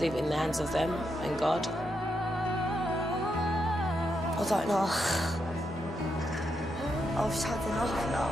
Leave it in the hands of them and God. I don't know. I've had enough now.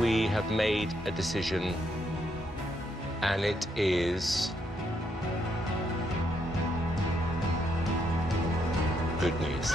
We have made a decision, and it is good news.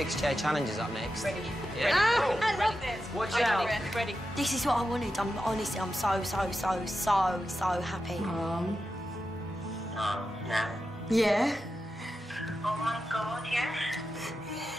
Six chair challenges is up next. Ready. Yeah. Ah, I love this. Watch I'm out. Ready. ready. This is what I wanted. I'm honestly, I'm so, so, so, so, so happy. Um. Oh, no. Yeah. Oh my god, yes.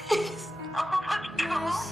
oh my god.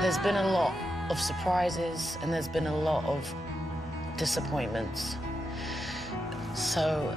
There's been a lot of surprises and there's been a lot of disappointments. So,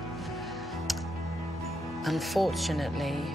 unfortunately,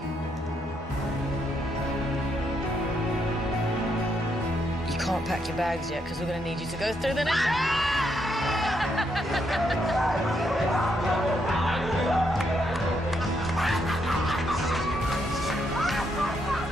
you can't pack your bags yet because we're going to need you to go through the next.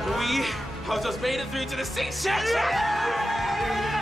We have just made it through to the sixth section.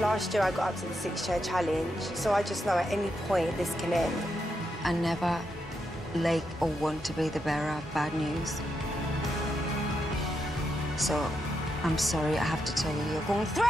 Last year I got up to the six chair challenge, so I just know at any point this can end. I never like or want to be the bearer of bad news. So I'm sorry, I have to tell you, you're going through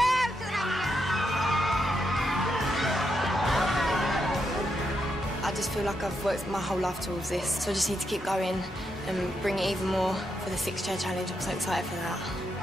I just feel like I've worked my whole life towards this, so I just need to keep going and bring it even more for the six chair challenge. I'm so excited for that.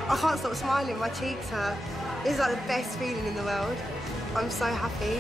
I can't stop smiling. My cheeks hurt. It's like the best feeling in the world. I'm so happy.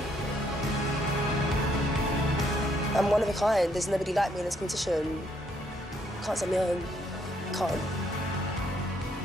I'm one of a kind. There's nobody like me in this competition. Can't send me home. Can't.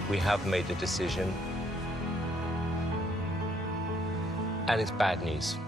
We have made the decision, and it's bad news.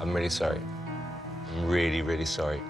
I'm really sorry. I'm really, really sorry.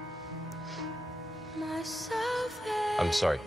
I'm sorry.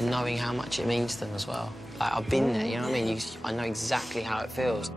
Knowing how much it means to them as well. Like, I've been there, you know what I mean? You, I know exactly how it feels.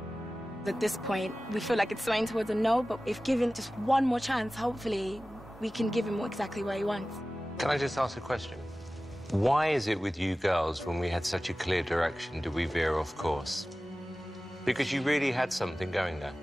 At this point, we feel like it's swaying towards a no, but if given just one more chance, hopefully we can give him exactly what he wants. Can I just ask a question? Why is it with you girls, when we had such a clear direction, did we veer off course? Because you really had something going there.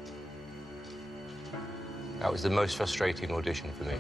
That was the most frustrating audition for me.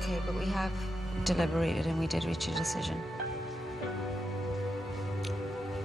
Okay, but we have deliberated and we did reach a decision.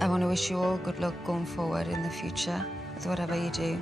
I want to wish you all good luck going forward in the future with whatever you do.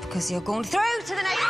Because you're going through to the next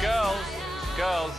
Girls, girls,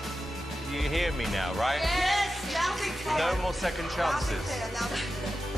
you hear me now, right? Yes, loud and clear. No more second chances.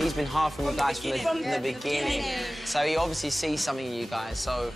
He's been hard from you guys from the, beginning. from the beginning. So he obviously sees something in you guys. So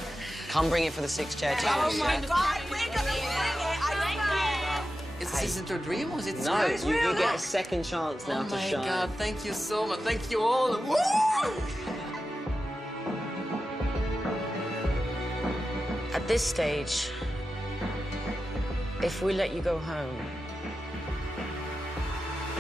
come bring it for the six chair challenge. Oh my yeah? God, we're gonna bring it. I Is this isn't your dream or is it No, serious? you, you get a second chance now Oh to my shine. god, thank you so much. Thank you all. Woo! At this stage, if we let you go home,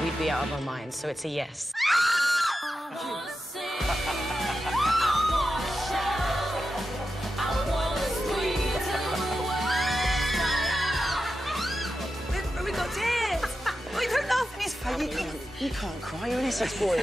we'd be out of our minds, so it's a yes. You, can't, cry, you're an Essex boy.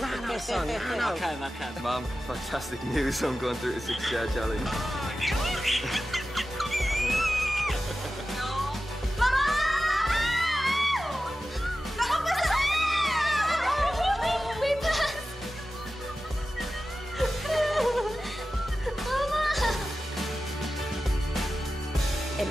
man, no, son, man, I no. can, I can. Mom, fantastic news. I'm going through the six chair challenge.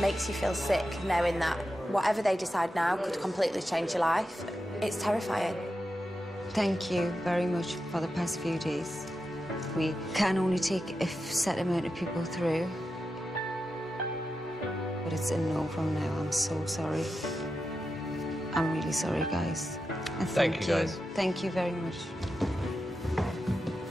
Makes you feel sick knowing that whatever they decide now could completely change your life. It's terrifying. Thank you very much for the past few days. We can only take a set amount of people through. But it's a no from now. I'm so sorry. I'm really sorry, guys. And Thank thank, you, guys. Thank you very much.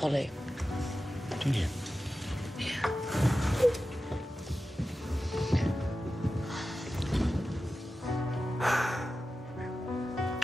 Holly. Do you?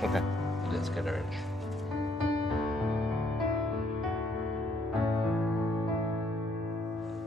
Okay, let's get her in.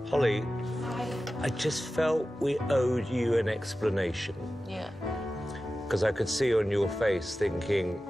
Holly, I just felt we owed you an explanation Yeah. because I could see on your face thinking,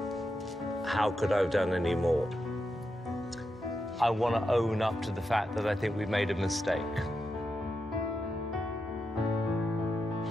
how could I have done any more? I want to own up to the fact that I think we've made a mistake.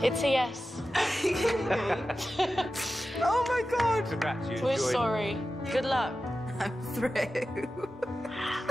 It's a yes. Oh my god! Congrats, you We're enjoyed- sorry. Good luck. I'm through.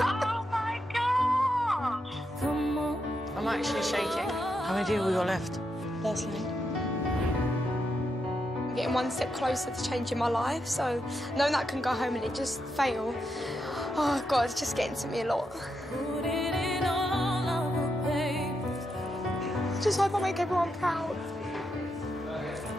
Oh my god! I'm actually shaking. How many have we got left? Last night. Getting one step closer to changing my life, so knowing that I can go home and it just fail, oh God, it's just getting to me a lot. Just hope I make everyone proud.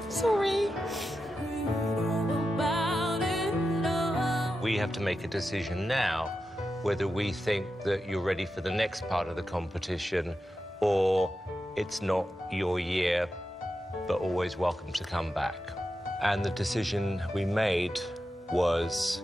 Sorry. We have to make a decision now whether we think that you're ready for the next part of the competition or it's not your year, but always welcome to come back. And the decision we made was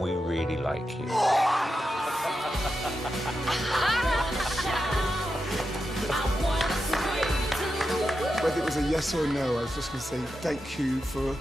we really like you. Whether it was a yes or no, I was just going to say thank you for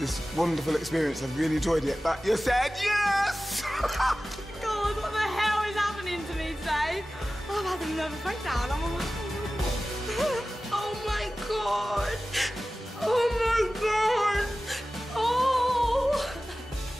this wonderful experience. I've really enjoyed it. But you said yes! God, what the hell is happening to me today? Oh, I've had a nervous breakdown. I'm almost...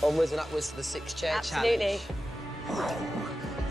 Onwards and upwards to the six chair Absolutely.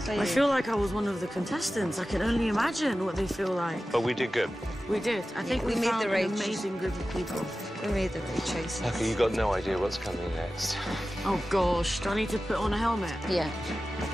I feel like I was one of the contestants. I can only imagine what they feel like. But we did good. We did. I think we, we made found the an right amazing group of people. We made the right choices. Okay, you got no idea what's coming next. Oh gosh, do I need to put on a helmet? Yeah,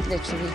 literally.